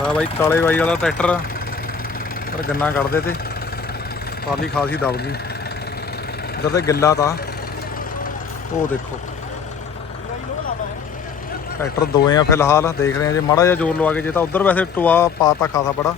ਲਾ ਬਾਈ, ਕਾਲੇ ਬਾਈ ਵਾਲਾ ਟਰੈਕਟਰ। ਪਰ ਗੰਨਾ ਕੱਢਦੇ ਤੇ। ਪਾਲੀ ਖਾਸੀ ਦਬ ਗਈ। ਇਧਰ ਤੇ ਗਿੱਲਾ ਤਾਂ। ਉਹ ਦੇਖੋ। ਟਰੈਕਟਰ ਦੋਏ ਆ ਫਿਲਹਾਲ, ਦੇਖ ਰਹੇ ਆ ਜੇ ਮਾੜਾ ਜਿਹਾ ਜ਼ੋਰ ਲਵਾ ਕੇ ਜੇ ਤਾਂ ਉਧਰ ਵੈਸੇ ਟੁਆ ਪਾਤਾ ਖਾਸਾ ਬੜਾ।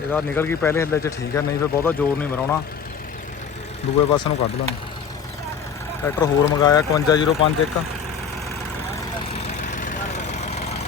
ਇਹਦਾ ਨਿਕਲ ਗਈ ਪਹਿਲੇ ਹਿੱਲੇ 'ਚ, ਠੀਕ ਹੈ ਨਹੀਂ ਫਿਰ ਬਹੁਤਾ ਜ਼ੋਰ ਨਹੀਂ ਮਰਾਉਣਾ ਦੂਏ ਪਾਸੇ ਨੂੰ ਕੱਢ ਲੈਣਾ ਟਰੈਕਟਰ ਹੋਰ ਮੰਗਾਇਆ 51051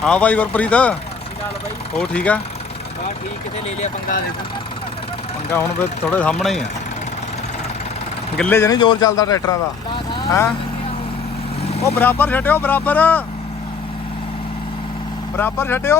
ਹਾਂ ਭਾਈ ਗੁਰਪ੍ਰੀਤ। ਨਾਲ ਬਾਈ ਉਹ ਠੀਕ ਆ? ਬਾ ਠੀਕ ਕਿਤੇ ਲੈ ਲਿਆ ਪੰਗਾ ਦੇ ਪੰਗਾ ਹੁਣ ਥੋੜੇ ਸਾਹਮਣੇ ਹੀ ਆ। ਗਿੱਲੇ 'ਚ ਨਹੀਂ ਜ਼ੋਰ ਚੱਲਦਾ ਟਰੈਕਟਰਾਂ ਦਾ। ਹੈਂ? ਉਹ ਬਰਾਬਰ ਛੱਡਿਓ ਬਰਾਬਰ। ਬਰਾਬਰ ਛੱਡਿਓ।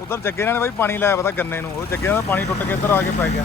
ਉਧਰ ਜੱਗੇ ਨਾਲ ਨੇ ਬਾਈ ਪਾਣੀ ਲਾਇਆ ਪਤਾ ਗੰਨੇ ਨੂੰ। ਉਹ ਜੱਗੇ ਨਾਲ ਪਾਣੀ ਟੁੱਟ ਕੇ ਇੱਧਰ ਆ ਕੇ ਪੈ ਗਿਆ।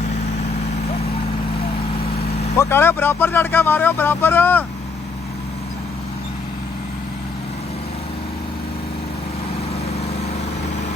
ਉਹ ਕਾਲੇ ਬਰਾਬਰ ਛੱਡ ਕੇ ਮਾਰਿਓ ਬਰਾਬਰ।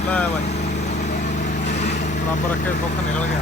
ਲੈ ਬਾਈ। ਬਰਾਬਰ ਰੱਖੇ ਸੁੱਖ ਨਿਕਲ ਗਿਆ।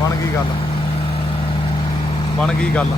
ਬਣ ਗਈ ਗੱਲ। ਬਣ ਗਈ ਗੱਲ।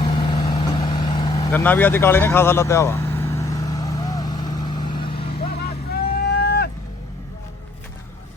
ਗੰਨਾ ਵੀ ਅੱਜ ਕਾਲੇ ਨੇ ਖਾਸਾ ਲੱਦਿਆ ਵਾ।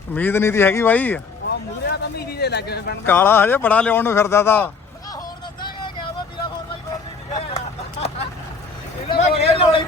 ਉਮੀਦ ਨਹੀਂ ਤੀ ਹੈਗੀ ਬਾਈ। ਦੇ ਕਾਲਾ ਹਜੇ ਬੜਾ ਲਿਆਉਣ ਨੂੰ ਫਿਰਦਾ ਤਾ। ਮੈਂ ਗੇਰ ਲਾਉਣਾ ਹੀ?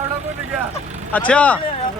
ਲਾਉਣਾ ਭੁੱਲ ਗਿਆ। ਅੱਛਾ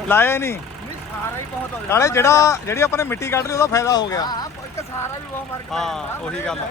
ਲਾਇਆ ਨਹੀਂ। ਨਹੀਂ ਸਾਰਾ ਹੀ ਬਹੁਤ ਹੋ ਕਾਲੇ ਜਿਹੜਾ ਜਿਹੜੀ ਆਪਾਂ ਨੇ ਮਿੱਟੀ ਕੱਢ ਲਈ ਉਹਦਾ ਫਾਇਦਾ ਹੋ ਗਿਆ। ਹਾਂ ਇੱਕ ਸਾਰਾ ਵੀ ਬਹੁਤ ਮਾਰ ਹਾਂ ਉਹੀ ਗੱਲ ਆ।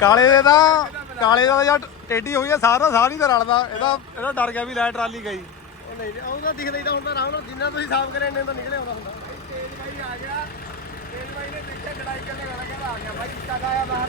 ਕਾਲੇ ਦੇ ਤਾਂ ਕਾਲੇ ਦਾ ਯਾਰ ਟੇਢੀ ਹੋਈ ਆ ਸਾਰਾ ਸਾਰੀ ਦਾ ਰਲਦਾ। ਇਹਦਾ ਇਹਦਾ ਡਰ ਗਿਆ ਵੀ ਲੈ ਟਰਾਲੀ ਗਈ। ਉਹ ਨਹੀਂ ਉਹਦਾ ਦਿਖਦਾ ਹੀ ਤਾਂ ਹੁੰਦਾ ਰਾਮ ਨੂੰ ਜਿੰਨਾ ਤੁਸੀਂ ਸਾਫ਼ ਕਰੇ ਇੰਨੇ ਤਾਂ ਨਿਕਲੇ ਆਉਂਦਾ ਹੁੰਦਾ। ਤੇਜ ਬਾਈ ਆ ਗਿਆ। ਤੇਜ ਬਾਈ ਨੇ ਦੇਖਿਆ ਲੜਾਈ ਕਰਨ ਵਾਲਾ ਕਹਿੰਦਾ ਆ ਗਿਆ ਬਾਈ। ਕਦ ਆਇਆ ਬਾਹਰ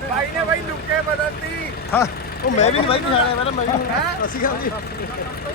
ਤੇ ਬਾਈ ਨੇ ਬਾਈ ਲੁੱਕੇ ਬਦਲਤੀ। ਹਾਂ। ਉਹ ਮੈਂ ਵੀ ਨਹੀਂ ਬਾਈ ਪਛਾਣਿਆ ਮੈਂ ਵੀ ਅਸੀਂ ਕਹਿੰਦੀ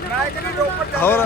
ਮੈਂ ਕਹਿੰਦੀ ਰੋਪੜ ਜਾ ਹੋਰ?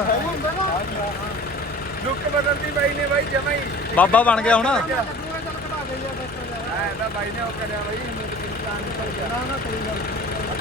ਲੁੱਕ ਬਦਲਤੀ ਬਾਈ ਨੇ ਬਾਈ ਜਮਾ ਹੀ। ਬਾਬਾ ਬਣ ਗਿਆ ਹੁਣ। ਐ ਤਾਂ ਬਾਈ ਨੇ ਉਹ ਕਰਿਆ ਬਾਈ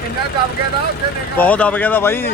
ਕਿੰਨਾ ਦਬ ਗਿਆ ਦਾ ਉੱਥੇ ਦੇਖ। ਬਹੁਤ ਦਬ ਗਿਆ ਤਾਂ ਬਾਈ।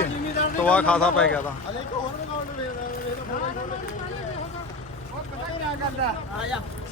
ਟੋਆ ਖਾਸਾ ਪੈ ਗਿਆ ਤਾਂ।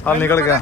ਆ ਨਿਕਲ ਗਿਆ।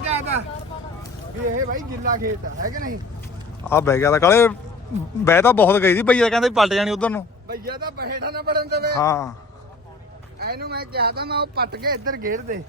ਵੀ ਇਹ ਬਾਈ ਗਿੱਲਾ ਖੇਤ ਆ, ਹੈ ਕਿ ਨਹੀਂ? ਆ ਬਹਿ ਗਿਆ ਤਾਂ ਕਾਲੇ। ਬਹਿ ਤਾਂ ਬਹੁਤ ਗਈ ਸੀ ਭਈਆ ਕਹਿੰਦੇ ਪਲਟ ਜਾਣੀ ਉਧਰ ਨੂੰ। ਭਈਆ ਤਾਂ ਬਹੇਠਾ ਨਾ ਪੜਨ ਦੇਵੇ ਹਾਂ। ਇਹਨੂੰ ਮੈਂ ਕਿਹਾ ਤਾਂ ਮੈਂ ਉਹ ਪੱਟ ਕੇ ਇੱਧਰ ਘੇਰ ਦੇ।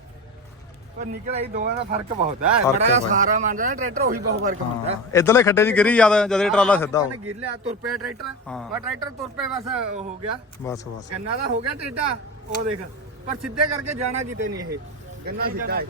ਪਰ ਨਿਕਲ ਆਈ ਦੋਵਾਂ ਦਾ ਫ਼ਰਕ ਬਹੁਤ ਹੈ। ਫ਼ਰਕ ਬੜਾ ਹੈ। ਜਿਹਾ ਬਾਈ। ਸਹਾਰਾ ਮੰਨਦਾ ਨਾ ਟਰੈਕਟਰ ਉਹੀ ਬਹੁਤ ਫ਼ਰਕ ਹੁੰਦਾ ਹੈ। ਇਧਰਲੇ ਖੱਡੇ 'ਚ ਗਿਰੀ ਜਦ ਜਦ ਇਹ ਟਰਾਲਾ ਸਿੱਧਾ ਹੋ ਉਹਨੇ ਗਿਰ ਲਿਆ ਤੁਰ ਪਿਆ ਟਰੈਕਟਰ। ਹਾਂ। ਮੈਂ ਟਰੈਕਟਰ ਤੁਰ ਪਿਆ ਬਸ ਉਹ ਹੋ ਗਿਆ। ਬਸ ਬਸ। ਗੰਨਾ ਦਾ ਹੋ ਗਿਆ ਟੇਡਾ ਉਹ ਦੇਖ। ਪਰ ਸਿੱਧੇ ਕਰਕੇ ਜਾਣਾ ਕਿਤੇ ਨਹੀਂ ਇਹ। ਗੰਨਾ ਸਿੱਧਾ ਹੈ।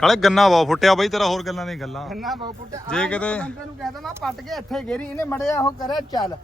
ਕਾਲੇ ਗੰਨਾ ਬਹੁਤ ਫੁੱਟਿਆ ਬਾਈ ਤੇਰਾ ਹੋਰ ਗੱਲਾਂ ਨਹੀਂ ਗੱਲਾਂ। ਗੰਨਾ ਬਹੁਤ ਪੁੱਟਿਆ ਜੇ ਕਿਤੇ- ਬੰਦੇ ਨੂੰ ਕਹਿ ਮੈਂ ਪੱਟ ਕੇ ਇੱਥੇ ਗੇਰੀ ਇਹਨੇ ਮੜਿਆ ਉਹ ਕਰਿਆ ਚੱਲ।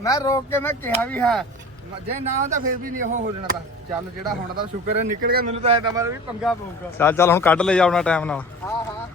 ਮੈਂ ਰੋਕ ਕੇ ਮੈਂ ਕਿਹਾ ਵੀ ਹੈ ਜੇ ਨਾ ਹੁੰਦਾ ਫਿਰ ਵੀ ਨਹੀਂ ਉਹ ਹੋ ਜਾਣਾ ਤਾਂ। ਚੱਲ ਜਿਹੜਾ ਹੁਣ ਤਾਂ ਸ਼ੁਕਰ ਹੈ ਨਿਕਲ ਗਿਆ ਮੈਨੂੰ ਤਾਂ ਐ ਤਾਂ ਮਤਲਬ ਵੀ ਪੰਗਾ ਪਊਗਾ। ਚੱਲ ਚੱਲ ਹੁਣ ਕੱਢ ਲੈ ਜਾ ਆਪਣਾ ਟਾਈਮ ਨਾਲ। ਹਾਂ ਹਾਂ।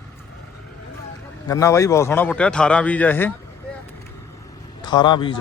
ਗੰਨਾ ਬਾਈ ਬਹੁਤ ਸੋਹਣਾ ਫੁੱਟਿਆ 18 ਬੀਜ ਆ ਇਹ। 18 ਬੀਜ।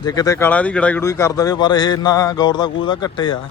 ਜੇ ਕਿਤੇ ਕਾਲਾ ਦੀ ਗੜਾਈ ਗੜੂਈ ਕਰ ਦਵੇ ਪਰ ਇਹ ਇੰਨਾ ਗੌਰ ਦਾ ਕੂ ਦਾ ਘੱਟੇ ਆ।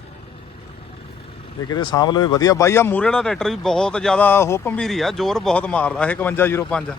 ਜੇ ਕਿਤੇ ਸਾਂਭ ਲਵੇ, ਵਧੀਆ। ਬਾਈ ਆ ਮੂਰੇ ਦਾ ਟਰੈਕਟਰ ਵੀ ਬਹੁਤ ਜ਼ਿਆਦਾ, ਉਹ ਭੰਬੀਰੀ ਆ, ਜ਼ੋਰ ਬਹੁਤ ਮਾਰਦਾ, ਇਹ 5105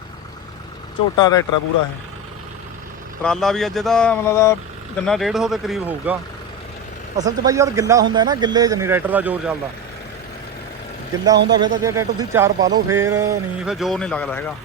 ਝੋਟਾ ਟਰੈਕਟਰ ਆ ਪੂਰਾ ਇਹ। ਟਰਾਲਾ ਵੀ ਅੱਜ ਇਹਦਾ ਮਤਲਬ ਦਾ ਗੰਨਾ 150 ਦੇ ਕਰੀਬ ਹੋਊਗਾ। ਅਸਲ 'ਚ ਬਾਈ ਯਾਰ ਗਿੱਲਾ ਹੁੰਦਾ ਨਾ, ਗਿੱਲੇ 'ਚ ਨਹੀਂ ਟਰੈਕਟਰ ਦਾ ਜ਼ੋਰ ਚੱਲਦਾ। ਗਿੱਲਾ ਹੁੰਦਾ, ਫਿਰ ਤਾਂ ਜੇ ਟਰੈਕਟਰ ਤੁਸੀਂ ਚਾਰ ਪਾ ਲਓ, ਫੇਰ ਨਹੀਂ, ਫਿਰ ਜ਼ੋਰ ਨਹੀਂ ਲੱਗਦਾ ਹੈਗਾ।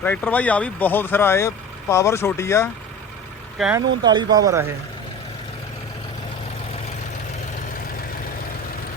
ਟਰੈਕਟਰ ਬਾਈ ਆ ਵੀ ਬਹੁਤ ਸਿਰਾ, ਇਹ ਪਾਵਰ ਛੋਟੀ ਆ। ਕਹਿਣ ਨੂੰ 39 ਪਾਵਰ ਆ ਇਹ।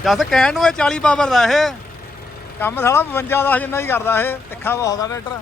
ਜਦ ਕਹਿਣ ਨੂੰ ਇਹ 40 ਪਾਵਰ ਦਾ ਇਹ, ਕੰਮ ਸਾਲਾ 52 ਦਾ ਜਿੰਨਾ ਹੀ ਕਰਦਾ ਇਹ, ਤਿੱਖਾ ਬਹੁਤ ਦਾ ਟਰੈਕਟਰ।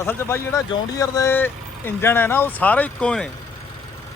ਅਸਲ 'ਚ ਬਾਈ ਜਿਹੜਾ ਜੌਂਡੀਅਰ ਦੇ ਇੰਜਣ ਹੈ ਨਾ, ਉਹ ਸਾਰੇ ਇੱਕੋ ਨੇ।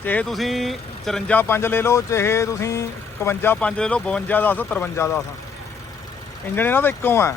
ਚਾਹੇ ਤੁਸੀਂ 54 5 ਲੈ ਲਓ, ਚਾਹੇ ਤੁਸੀਂ 51 5 ਲੈ ਲਓ 52 10 53 10 ਇੰਜਣ ਇਹਨਾਂ ਦਾ ਇੱਕੋ ਆ।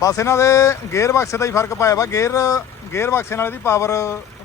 ਬਸ ਇਹਨਾਂ ਦੇ ਗੇਅਰ ਬਾਕਸੇ ਦਾ ਹੀ ਫ਼ਰਕ ਪਾਇਆ ਵਾ। ਗੇਅਰ ਗੇਅਰ ਬਾਕਸੇ ਨਾਲ ਇਹਦੀ ਪਾਵਰ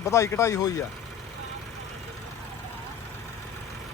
ਵਧਾਈ ਘਟਾਈ ਹੋਈ ਆ।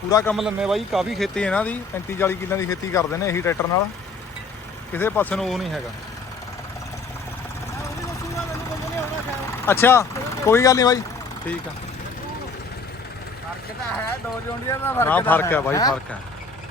ਪੂਰਾ ਕੰਮ ਲੰਮੇ ਬਾਈ ਕਾਫੀ ਖੇਤੀ ਇਹਨਾਂ ਦੀ 35 40 ਕਿੱਲਿਆਂ ਦੀ ਖੇਤੀ ਕਰਦੇ ਨੇ ਇਹੀ ਟਰੈਕਟਰ ਨਾਲ। ਕਿਸੇ ਪਾਸੇ ਨੂੰ ਉਹ ਨਹੀਂ ਹੈਗਾ। ਅੱਛਾ ਕੋਈ ਗੱਲ ਨਹੀਂ ਬਾਈ। ਠੀਕ ਆ। ਫ਼ਰਕ ਤਾਂ ਹੈ ਦੋ ਜੋਂਡੀਆਂ ਦਾ ਫ਼ਰਕ ਹਾਂ ਫ਼ਰਕ ਹੈ। ਬਾਈ ਫ਼ਰਕ ਹੈ।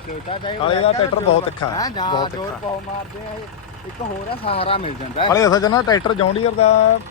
ਛੋਟਾ ਚਾਹੀਦਾ ਕਾਲੇ ਦਾ ਟਰੈਕਟਰ ਬਹੁਤ ਤਿੱਖਾ ਹੈ, ਬਹੁਤ ਤਿੱਖਾ। ਬਹੁਤ ਮਾਰਦੇ ਆ ਇਹ। ਇੱਕ ਹੋਰ ਆ ਸਹਾਰਾ ਮਿਲ ਜਾਂਦਾ ਹੈ। ਹਲੇ ਅਸਲ ਚ ਨਾ ਟਰੈਕਟਰ ਜੌਂਡੀਅਰ ਦਾ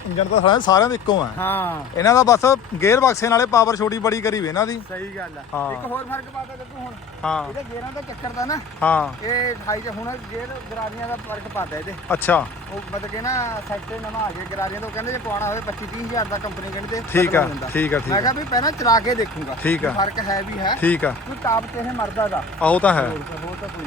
ਇੰਜਨ ਤਾਂ ਸਾਲਿਆਂ ਸਾਰਿਆਂ ਦੇ ਇੱਕੋ ਆ। ਹਾਂ। ਇਹਨਾਂ ਦਾ ਬਸ ਗੇਅਰ ਬਕਸੇ ਨਾਲੇ ਪਾਵਰ ਛੋਟੀ ਬੜੀ ਕਰੀ ਵੀ ਇਹਨਾਂ ਦੀ। ਸਹੀ ਗੱਲ ਆ। ਹਾਂ। ਇੱਕ ਹੋਰ ਫ਼ਰਕ ਪਾਤਾ ਤੇ ਤੂੰ ਹੁਣ। ਹਾਂ। ਇਹਦੇ ਗੇਅਰਾਂ ਦਾ ਚੱਕਰ ਦਾ ਨਾ ਹਾਂ। ਇਹ 28 ਚ ਹੁਣ ਗੇਅਰ ਗਰਾਰੀਆਂ ਦਾ ਫ਼ਰਕ ਪਾਤਾ ਇਹਦੇ। ਅੱਛਾ। ਉਹ ਮਤਲਬ ਕਿ ਨਾ ਸੈਕਟਰ ਨਵਾਂ ਆ ਗਿਆ ਗਰਾਰੀਆਂ ਤੋਂ ਕਹਿੰਦੇ ਜੇ ਪਾਉਣਾ ਹੋਵੇ 25 30 ਹਜ਼ਾਰ ਦਾ ਕੰਪਨੀ ਕਹਿੰਦੇ ਠੀਕ ਆ। ਠੀਕ ਆ ਠੀਕ ਮੈਂ ਆ ਕਿਹਾ ਵੀ ਪਹਿਲਾਂ ਚਲਾ ਕੇ ਦੇਖੂੰਗਾ। ਠੀਕ ਆ। ਫ਼ਰਕ ਹੈ ਵੀ ਹੈ। ਠੀਕ ਆ। ਤੂੰ ਤਾਪ ਕਿਸੇ ਮਰਦਾ ਦਾ ਆ ਉਹ ਤਾਂ ਹੈ। ਹੋਰ ਤਾਂ ਹੋਰ ਤਾਂ ਕੋਈ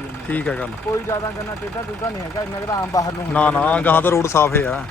ਨਹੀਂ। ਠੀਕ ਆ ਗੱਲ। ਕੋਈ ਜ਼ਿਆਦਾ ਗੰਨਾ ਟੇਡਾ ਟੁੱਡਾ ਨਹੀਂ ਹੈਗਾ ਮੈਂ ਕਿਹਾ ਆਮ ਬਾਹਰ ਨੂੰ ਨਾ ਨਾ ਗਾਂ ਤਾਂ ਰੋਡ ਸਾਫ਼ ਹੈ ਆ।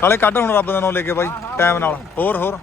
ਕਾਲੇ ਕੱਢ ਹੁਣ ਰੱਬ ਦਾ ਨਾਮ ਲੈ ਕੇ ਬਾਈ ਟਾਈਮ ਨਾਲ। ਹੋਰ ਹੋਰ।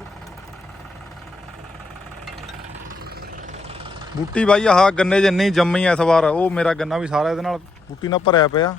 ਬੂਟੀ ਬਾਈ ਆਹ ਗੰਨੇ ਜਿੰਨੀ ਜੰਮੀ ਐ ਇਸ ਵਾਰ ਉਹ ਮੇਰਾ ਗੰਨਾ ਵੀ ਸਾਰਾ ਇਹਦੇ ਨਾਲ ਬੂਟੀ ਨਾਲ ਭਰਿਆ ਪਿਆ।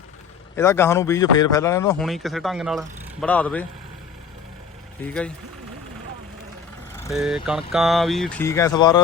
ਇਹਦਾ ਗਾਹਾਂ ਨੂੰ ਬੀਜ ਫੇਰ ਫੈਲਣਾ ਇਹਨੂੰ ਹੁਣੀ ਕਿਸੇ ਢੰਗ ਨਾਲ ਵਧਾ ਦੇਵੇ। ਠੀਕ ਹੈ ਜੀ। ਤੇ ਕਣਕਾਂ ਵੀ ਠੀਕ ਐ ਇਸ ਵਾਰ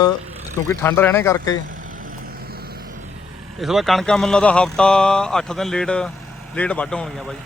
ਕਿਉਂਕਿ ਠੰਡ ਰਹਿਣੇ ਕਰਕੇ। ਇਸ ਵਾਰ ਕਣਕਾਂ ਮੈਨੂੰ ਲੱਗਦਾ ਹਫਤਾ 8 ਦਿਨ ਲੇਟ ਲੇਟ ਵੱਢ ਹੋਣਗੀਆਂ ਬਾਈ।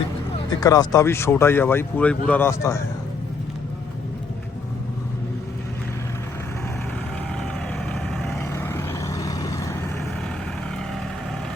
ਇੱਕ- ਇੱਕ ਰਸਤਾ ਵੀ ਛੋਟਾ ਹੀ ਆ ਬਾਈ ਪੂਰਾ ਹੀ ਪੂਰਾ ਰਸਤਾ ਹੈ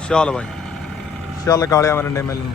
ਚੱਲ ਬਾਈ। ਚੱਲ ਕਾਲਿਆ ਮਰੰਡੇ ਮਿਲ ਨੂੰ।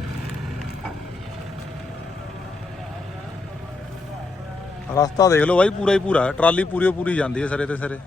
ਰਸਤਾ ਦੇਖ ਲਓ ਬਾਈ, ਪੂਰਾ ਹੀ ਪੂਰਾ ਟਰਾਲੀ ਪੂਰੀ ਪੂਰੀ ਜਾਂਦੀ ਹੈ ਸਿਰੇ ਤੇ ਸਿਰੇ।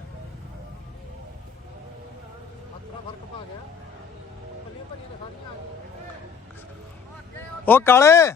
ਉਹ ਕਾਲੇ!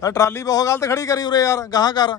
ਤਾਂ ਟਰਾਲੀ ਬਹੁਤ ਗਲਤ ਖੜੀ ਕਰੀ ਉਰੇ ਯਾਰ, ਗਾਹਾਂ ਕਰ।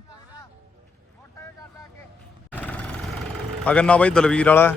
ਆ ਗੰਨਾ ਬਾਈ ਦਲਵੀਰ ਵਾਲਾ।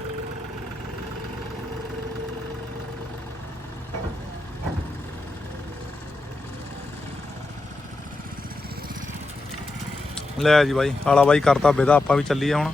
ਲੈ ਜੀ ਬਾਈ, ਆਲਾ ਬਾਈ ਕਰਤਾ ਵਿਦਾ, ਆਪਾਂ ਵੀ ਚੱਲੀਏ ਹੁਣ।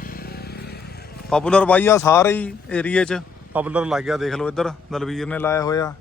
ਪਪੂਲਰ ਬਾਈ ਆ ਸਾਰੇ ਹੀ ਏਰੀਏ 'ਚ। ਪਪੂਲਰ ਲੱਗ ਗਿਆ, ਦੇਖ ਲਓ ਇੱਧਰ, ਦਲਵੀਰ ਨੇ ਲਾਇਆ ਹੋਇਆ।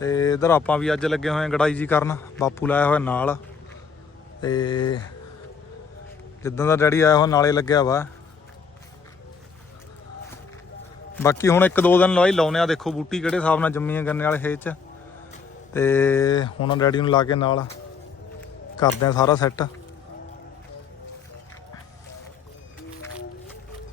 ਤੇ ਇੱਧਰ ਆਪਾਂ ਵੀ ਅੱਜ ਲੱਗੇ ਹੋਏ ਆ ਗੜਾਈ ਜੀ ਕਰਨ, ਬਾਪੂ ਲਾਇਆ ਹੋਇਆ ਨਾਲ। ਤੇ ਜਿੱਦਾਂ ਦਾ ਡੈਡੀ ਆਇਆ ਹੋਇਆ, ਨਾਲੇ ਲੱਗਿਆ ਵਾ। ਬਾਕੀ ਹੁਣ ਇੱਕ ਦੋ ਦਿਨ ਲਵਾਈ ਲਾਉਨੇ ਆ, ਦੇਖੋ ਬੂਟੀ ਕਿਹੜੇ ਹਿਸਾਬ ਨਾਲ ਜੰਮੀ ਆ ਗੰਨੇ ਵਾਲੇ ਖੇਤ 'ਚ। ਤੇ ਹੁਣ ਡੈਡੀ ਨੂੰ ਲਾ ਕੇ ਨਾਲ। ਕਰਦੇ ਆ ਸਾਰਾ ਸੈੱਟ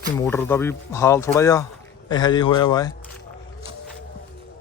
ਬਾਕੀ ਮੋਟਰ ਦਾ ਵੀ ਹਾਲ ਥੋੜਾ ਜਿਹਾ ਇਹੋ ਜਿਹਾ ਹੋਇਆ ਵਾ ਹੈ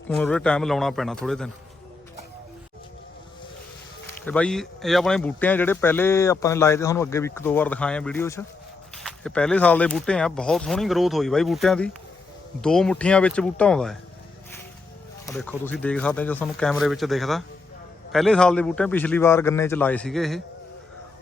ਹੁਣ ਉਹਦੇ ਟਾਈਮ ਲਾਉਣਾ ਪੈਣਾ ਥੋੜੇ ਦਿਨ। ਤੇ ਬਾਈ, ਇਹ ਆਪਣੇ ਬੂਟੇ ਆ ਜਿਹੜੇ ਪਹਿਲੇ ਆਪਾਂ ਨੇ ਲਾਏ ਤੇ ਤੁਹਾਨੂੰ ਅੱਗੇ ਵੀ ਇੱਕ ਦੋ ਵਾਰ ਦਿਖਾਏ ਆ ਵੀਡੀਓ 'ਚ। ਇਹ ਪਹਿਲੇ ਸਾਲ ਦੇ ਬੂਟੇ ਆ, ਬਹੁਤ ਸੋਹਣੀ ਗਰੋਥ ਹੋਈ ਬਾਈ ਬੂਟਿਆਂ ਦੀ। ਦੋ ਮੁੱਠੀਆਂ ਵਿੱਚ ਬੂਟਾ ਆਉਂਦਾ ਹੈ। ਆ ਦੇਖੋ ਤੁਸੀਂ ਦੇਖ ਸਕਦੇ ਜੇ ਤੁਹਾਨੂੰ ਕੈਮਰੇ ਵਿੱਚ ਦਿਖਦਾ। ਪਹਿਲੇ ਸਾਲ ਦੇ ਬੂਟੇ ਪਿਛਲੀ ਵਾਰ ਗੰਨੇ 'ਚ ਲਾਏ ਸੀਗੇ ਇਹ।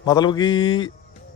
ਮਤਲਬ ਕਿ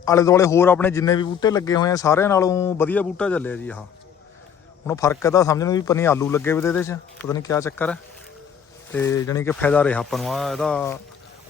ਆਲੇ ਦੁਆਲੇ ਹੋਰ ਆਪਣੇ ਜਿੰਨੇ ਵੀ ਬੂਟੇ ਲੱਗੇ ਹੋਏ ਆ, ਸਾਰਿਆਂ ਨਾਲੋਂ ਵਧੀਆ ਬੂਟਾ ਚੱਲਿਆ ਜੀ ਆਹ। ਹੁਣ ਫ਼ਰਕ ਇਹਦਾ ਸਮਝਣ ਵੀ ਪਨੀ ਆਲੂ ਲੱਗੇ ਵੇ ਤੇ ਇਹਦੇ 'ਚ, ਪਤਾ ਨਹੀਂ ਕਿਆ ਚੱਕਰ ਹੈ ਤੇ ਜਾਣੀ ਕਿ ਫਾਇਦਾ ਰਿਹਾ ਆਪਾਂ ਨੂੰ ਆ, ਇਹਦਾ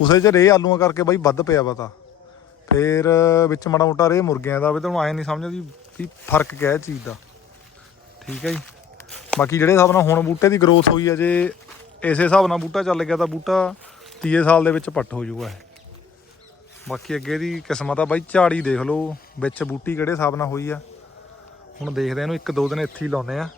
ਉਸੇ 'ਚ ਰੇ ਆਲੂਆਂ ਕਰਕੇ ਬਾਈ ਵੱਧ ਪਿਆ ਵਾ ਤਾਂ। ਫੇਰ ਵਿੱਚ ਮਾੜਾ ਮੋਟਾ ਰੇ ਮੁਰਗਿਆਂ ਦਾ ਵੀ ਤਾਂ ਹੁਣ ਆਏ ਨਹੀਂ ਸਮਝ ਵੀ ਵੀ ਫ਼ਰਕ ਕਿਆ ਚੀਜ਼ ਦਾ। ਠੀਕ ਹੈ ਜੀ। ਬਾਕੀ ਜਿਹੜੇ ਹਿਸਾਬ ਨਾਲ ਹੁਣ ਬੂਟੇ ਦੀ ਗਰੋਥ ਹੋਈ ਹੈ ਜੇ ਇਸੇ ਹਿਸਾਬ ਨਾਲ ਬੂਟਾ ਚੱਲ ਗਿਆ ਤਾਂ ਬੂਟਾ 30 ਸਾਲ ਦੇ ਵਿੱਚ ਪੱਟ ਹੋ ਜਾਊਗਾ ਇਹ। ਬਾਕੀ ਅੱਗੇ ਦੀ ਕਿਸਮਤ ਆ ਬਾਈ, ਝਾੜੀ ਦੇਖ ਲਓ, ਵਿੱਚ ਬੂਟੀ ਕਿਹੜੇ ਹਿਸਾਬ ਨਾਲ ਹੋਈ ਆ। ਹੁਣ ਦੇਖਦੇ ਇਹਨੂੰ ਇੱਕ ਦੋ ਦਿਨ ਇੱਥੇ ਹੀ ਲਾਉਨੇ ਆ।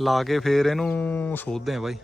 ਲਾ ਕੇ ਫੇਰ ਇਹਨੂੰ ਸੋਧਦੇ ਆ ਬਾਈ।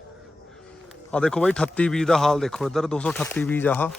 ਆ ਦੇਖੋ ਬਾਈ 38 ਬੀਜ ਦਾ ਹਾਲ ਦੇਖੋ ਇੱਧਰ 238 ਬੀਜ ਆਹ।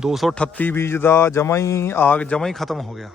238 ਬੀਜ ਦਾ ਜਮਾ ਹੀ ਆਗ ਜਮਾ ਹੀ ਖਤਮ ਹੋ ਗਿਆ।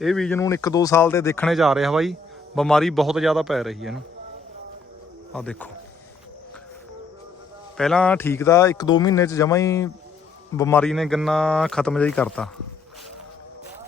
ਇਹ ਬੀਜ ਨੂੰ ਹੁਣ ਇੱਕ ਦੋ ਸਾਲ ਦੇ ਦੇਖਣੇ ਜਾ ਰਿਹਾ ਬਾਈ। ਬਿਮਾਰੀ ਬਹੁਤ ਜ਼ਿਆਦਾ ਪੈ ਰਹੀ ਹੈ ਇਹਨੂੰ। ਆ ਦੇਖੋ। ਪਹਿਲਾਂ ਠੀਕ ਦਾ ਇੱਕ ਦੋ ਮਹੀਨੇ ਚ ਜਮਾ ਹੀ ਬਿਮਾਰੀ ਨੇ ਗੰਨਾ ਖਤਮ ਜਿਹਾ ਹੀ ਕਰਤਾ।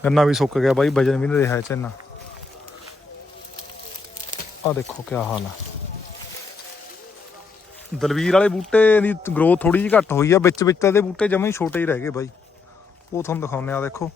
ਗੰਨਾ ਵੀ ਸੁੱਕ ਗਿਆ ਬਾਈ, ਵਜਨ ਵੀ ਨਹੀਂ ਰਿਹਾ ਇਹ ਚ ਇੰਨਾ। ਆ ਦੇਖੋ ਕੀ ਹਾਲ ਆ। ਦਲਵੀਰ ਵਾਲੇ ਬੂਟੇ ਦੀ ਗਰੋਥ ਥੋੜੀ ਜਿਹੀ ਘੱਟ ਹੋਈ ਆ, ਵਿੱਚ ਵਿੱਚ ਤਾਂ ਇਹਦੇ ਬੂਟੇ ਜਮਾਂ ਹੀ ਛੋਟੇ ਹੀ ਰਹਿ ਗਏ ਬਾਈ। ਉਹ ਤੁਹਾਨੂੰ ਦਿਖਾਉਂਦੇ ਆ, ਦੇਖੋ।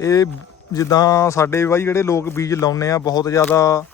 ਇਹ ਜਿੱਦਾਂ ਸਾਡੇ ਬਾਈ ਜਿਹੜੇ ਲੋਕ ਬੀਜ ਲਾਉਨੇ ਆ, ਬਹੁਤ ਜ਼ਿਆਦਾ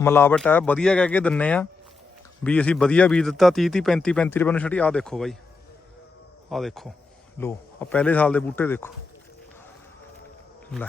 ਮਿਲਾਵਟ ਹੈ ਵਧੀਆ ਕਹਿ ਕੇ ਦਿੰਨੇ ਆ। ਵੀ ਅਸੀਂ ਵਧੀਆ ਬੀਜ ਦਿੱਤਾ 30 30 35 35 ਰੁਪਏ ਨੂੰ ਛੱਡੀ ਆ ਦੇਖੋ ਬਾਈ। ਆ ਦੇਖੋ ਲੋ ਆ ਪਹਿਲੇ ਸਾਲ ਦੇ ਬੂਟੇ ਦੇਖੋ। ਲੈ।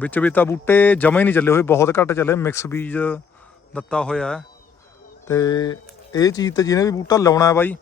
ਵਿੱਚ ਵੀ ਤਾਂ ਬੂਟੇ ਜਮਾ ਹੀ ਨਹੀਂ ਚੱਲੇ ਹੋਏ, ਬਹੁਤ ਘੱਟ ਚੱਲੇ, ਮਿਕਸ ਬੀਜ ਦਿੱਤਾ ਹੋਇਆ ਹੈ। ਤੇ ਇਹ ਚੀਜ਼ ਤੇ ਜਿਹਨੇ ਵੀ ਬੂਟਾ ਲਾਉਣਾ ਹੈ ਬਾਈ,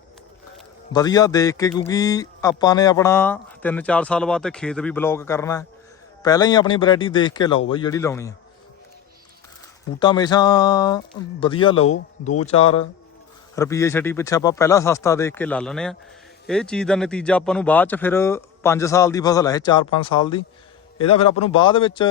ਵਧੀਆ ਦੇਖ ਕੇ, ਕਿਉਂਕਿ ਆਪਾਂ ਨੇ ਆਪਣਾ 3-4 ਸਾਲ ਬਾਅਦ ਤੇ ਖੇਤ ਵੀ ਬਲੌਕ ਕਰਨਾ ਹੈ। ਪਹਿਲਾਂ ਹੀ ਆਪਣੀ ਵੈਰਾਈਟੀ ਦੇਖ ਕੇ ਲਾਓ ਬਾਈ, ਜਿਹੜੀ ਲਾਉਣੀ ਹੈ। ਬੂਟਾ ਹਮੇਸ਼ਾ ਵਧੀਆ ਲਓ 2-4 ਰੁਪਏ ਛਟੀ ਪਿੱਛੇ ਆਪਾਂ ਪਹਿਲਾਂ ਸਸਤਾ ਦੇਖ ਕੇ ਲਾ ਲੈਣੇ ਆ। ਇਹ ਚੀਜ਼ ਦਾ ਨਤੀਜਾ ਆਪਾਂ ਨੂੰ ਬਾਅਦ ਚ ਫਿਰ 5 ਸਾਲ ਦੀ ਫਸਲ ਹੈ 4-5 ਸਾਲ ਦੀ। ਇਹਦਾ ਫਿਰ ਆਪਾਂ ਨੂੰ ਬਾਅਦ ਵਿੱਚ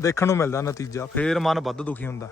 ਦੇਖਣ ਨੂੰ ਮਿਲਦਾ ਨਤੀਜਾ, ਫੇਰ ਮਨ ਵੱਧ ਦੁਖੀ ਹੁੰਦਾ।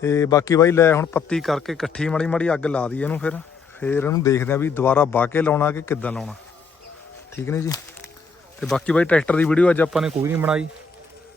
ਤੇ ਬਾਕੀ ਬਾਈ ਲੈ ਹੁਣ ਪੱਤੀ ਕਰਕੇ ਇਕੱਠੀ ਮੜੀ ਮੜੀ ਅੱਗ ਲਾ ਦਈਏ ਇਹਨੂੰ ਫਿਰ। ਫੇਰ ਇਹਨੂੰ ਦੇਖਦੇ ਆ ਵੀ ਦੁਬਾਰਾ ਬਾਹ ਕੇ ਲਾਉਣਾ ਕਿ ਕਿੱਦਾਂ ਲਾਉਣਾ। ਠੀਕ ਨੇ ਜੀ? ਤੇ ਬਾਕੀ ਬਾਈ ਟਰੈਕਟਰ ਦੀ ਵੀਡੀਓ ਅੱਜ ਆਪਾਂ ਨੇ ਕੋਈ ਨਹੀਂ ਬਣਾਈ।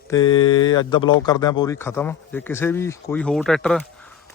ਤੇ ਅੱਜ ਦਾ ਬਲੌਗ ਕਰਦੇ ਆਂ ਪੂਰੀ ਖਤਮ। ਜੇ ਕਿਸੇ ਵੀ ਕੋਈ ਹੋਰ ਟਰੈਕਟਰ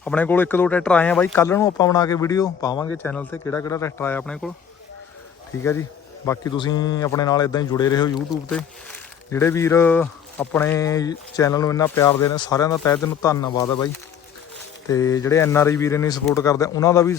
ਆਪਣੇ ਕੋਲ ਇੱਕ ਦੋ ਟਰੈਕਟਰ ਆਏ ਆ ਬਾਈ ਕੱਲ ਨੂੰ ਆਪਾਂ ਬਣਾ ਕੇ ਵੀਡੀਓ ਪਾਵਾਂਗੇ ਚੈਨਲ ਤੇ ਕਿਹੜਾ ਕਿਹੜਾ ਟਰੈਕਟਰ ਆਇਆ ਆਪਣੇ ਕੋਲ। ਠੀਕ ਹੈ ਜੀ। ਬਾਕੀ ਤੁਸੀਂ ਆਪਣੇ ਨਾਲ ਇਦਾਂ ਹੀ ਜੁੜੇ ਰਹੋ YouTube ਤੇ। ਜਿਹੜੇ ਵੀਰ ਆਪਣੇ ਚੈਨਲ ਨੂੰ ਇੰਨਾ ਪਿਆਰ ਦੇ ਰਹੇ ਸਾਰਿਆਂ ਦਾ ਤਹਿ ਦਿਲੋਂ ਧੰਨਵਾਦ ਹੈ ਬਾਈ। ਤੇ ਜਿਹੜੇ ਐਨ ਆਰ ਆਈ ਵੀਰ ਨੇ ਸਪੋਰਟ ਕਰਦੇ ਉਹਨਾਂ ਦਾ ਵੀ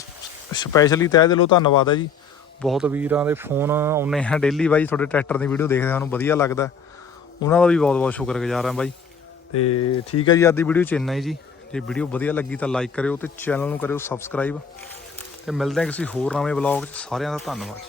ਸਪੈਸ਼ਲੀ ਤਹਿ ਦਿਲੋਂ ਧੰਨਵਾਦ ਹੈ ਜੀ। ਬਹੁਤ ਵੀਰਾਂ ਦੇ ਫੋਨ ਆਉਨੇ ਆ ਡੇਲੀ ਬਾਈ, ਤੁਹਾਡੇ ਟਰੈਕਟਰ ਦੀ ਵੀਡੀਓ ਦੇਖਦੇ ਸਾਨੂੰ ਵਧੀਆ ਲੱਗਦਾ। ਉਹਨਾਂ ਦਾ ਵੀ ਬਹੁਤ ਬਹੁਤ ਸ਼ੁਕਰਗੁਜ਼ਾਰ ਹਾਂ ਬਾਈ। ਤੇ ਠੀਕ ਹੈ ਜੀ, ਅੱਜ ਦੀ ਵੀਡੀਓ ਚ ਇੰਨਾ ਹੀ ਜੀ। ਜੇ ਵੀਡੀਓ ਵਧੀਆ ਲੱਗੀ ਤਾਂ ਲਾਈਕ ਕਰਿਓ ਤੇ ਚੈਨਲ ਨੂੰ ਕਰਿਓ ਸਬਸਕ੍ਰਾਈਬ ਤੇ ਮਿਲਦੇ ਹਾਂ ਕਿਸੇ ਹੋਰ ਨਵੇਂ ਵਲੌਗ 'ਚ। ਸਾਰਿਆਂ ਦਾ ਧੰਨਵਾਦ।